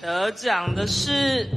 得奖的是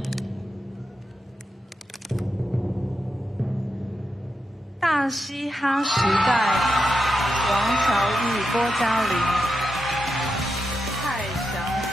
大嘻哈时代王乔玉、郭嘉玲、蔡祥华。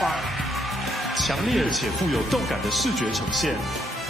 强烈且富有动感的视觉呈现，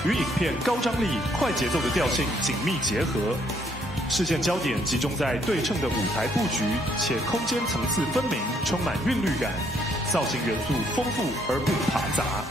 与影片高张力、快节奏的调性紧密结合，视线焦点集中在对称的舞台布局，且空间层次分明，充满韵律感，造型元素丰富而不庞杂。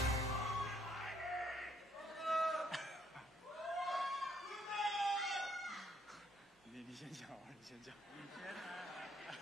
你你先讲，你先讲。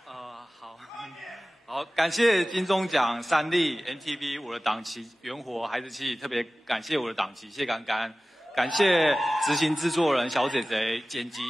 呃，好，好，感谢金钟奖、三立、NTV 我的档期、元活、孩子气，特别感谢我的档期，谢干干，感谢执行制作人小姐姐、剪辑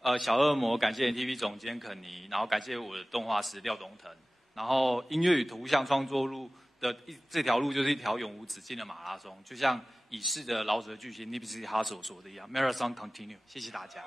呃小恶魔，感谢 NTV 总监肯尼，然后感谢我的动画师廖东腾，然后音乐与图像创作路的一这条路就是一条永无止境的马拉松，就像已逝的老者巨星 Nipsey Hussle 说的一样，Marathon continue，谢谢大家。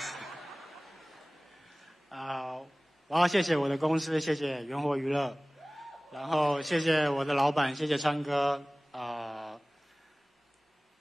啊、我要谢谢我的公司，谢谢元活娱乐，然后谢谢我的老板，谢谢昌哥，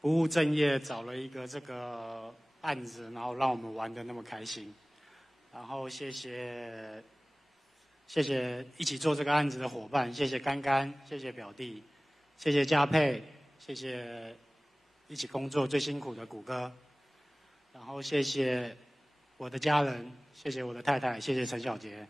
不务正业找了一个这个案子，然后让我们玩的那么开心，然后谢谢谢谢一起做这个案子的伙伴，谢谢干干，谢谢表弟，谢谢嘉佩，谢谢一起工作最辛苦的谷歌，然后谢谢我的家人，谢谢我的太太，谢谢陈小杰，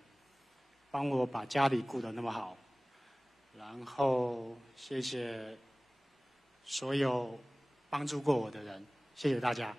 帮我把家里顾得那么好，然后谢谢所有帮助过我的人。谢谢大家。